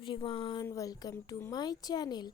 Everyone welcome to my channel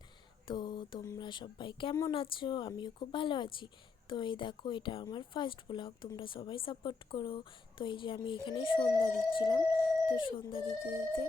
তো তোমরা সবাই কেমন আছো? আমিও খুব ভালো আছি। তো এই দেখো, এটা আমার ফার্স্ট ব্লগ তোমরা সবাই সাপোর্ট করো। তো এই যে আমি এখানে সন্ধ্যা দিচ্ছিলাম। তো সন্ধ্যা দিতে দিতে,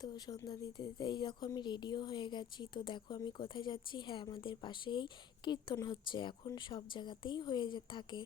তো সন্ধ্যা দিতে দিতে এই দেখো আমি রেডিও হয়ে গেছি। তো দেখো আমি কোথায় যাচ্ছি? হ্যাঁ আমাদের পাশেই কীর্তন হচ্ছে। এখন সব জায়গাতেই হয়ে থাকে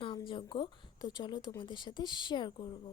নামযজ্ঞ। তো চলো তোমাদের সাথে শেয়ার করব।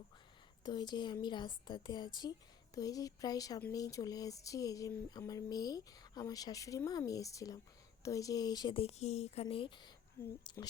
তো এই যে আমি রাস্তাতে আছি, তো এই যে প্রায় সামনেই চলে এসেছি, এই যে আমার মেয়ে, আমার শাশুড়ি মা, আমি এসেছিলাম। তো এই যে এসে দেখি এখানে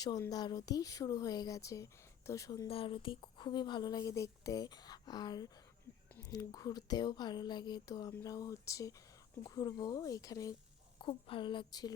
সন্ধ্যা আরতি শুরু হয়ে গেছে। তো সন্ধ্যা আরতি খুবই ভালো লাগে দেখতে আর ঘুরতেও ভালো লাগে। তো আমরাও হচ্ছে ঘুরবো, এখানে খুব ভালো লাগছিল।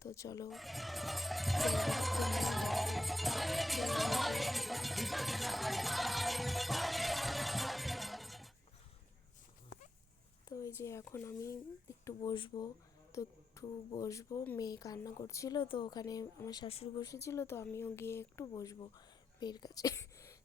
তো চলো। তো এই যে এখন আমি একটু বসবো তো একটু বসবো। মেয়ে কান্না করছিল তো ওখানে আমার শাশুড়ি বসেছিল তো আমিও গিয়ে একটু বসবো মেয়ের কাছে।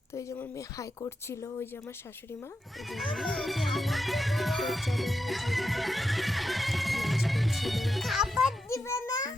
তো এই যে আমার মেয়ে হাই করছিল ওই যে আমার শাশুড়ি মা।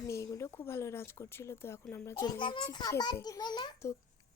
মেয়েগুলো খুব ভালো নাচ করছিল তো এখন আমরা চলে যাচ্ছি খেতে। তো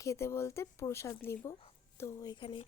খেতে বলতে প্রসাদ নিব। তো এখানে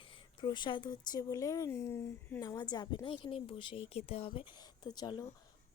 প্রসাদ হচ্ছে বলে নেওয়া যাবে না। এখানে বসেই খেতে হবে। তো চলো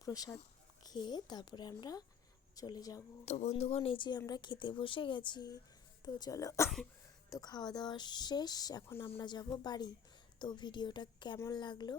প্রসাদ খেয়ে তারপরে আমরা চলে যাব। তো বন্ধুগণ, এই যে আমরা খেতে বসে গেছি। তো চলো, তো খাওয়া দাওয়া শেষ। এখন আমরা যাব বাড়ি। তো ভিডিওটা কেমন লাগল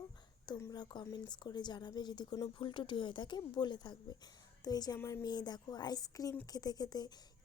তোমরা কমেন্টস করে জানাবে। যদি কোনো ভুল টুটি হয়ে থাকে, বলে থাকবে। তো এই যে আমার মেয়ে, দেখো আইসক্রিম খেতে খেতে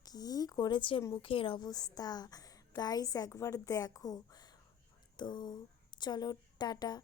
কি করেছে মুখের অবস্থা। গাইস একবার দেখো। তো চলো টাটা।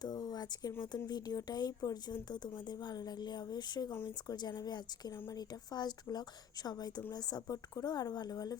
তো আজকের মতন ভিডিওটাই পর্যন্ত। তোমাদের ভালো লাগলে অবশ্যই কমেন্টস করে জানাবে। আজকের আমার এটা ফার্স্ট ব্লগ সবাই তোমরা সাপোর্ট করো আর ভালো ভালো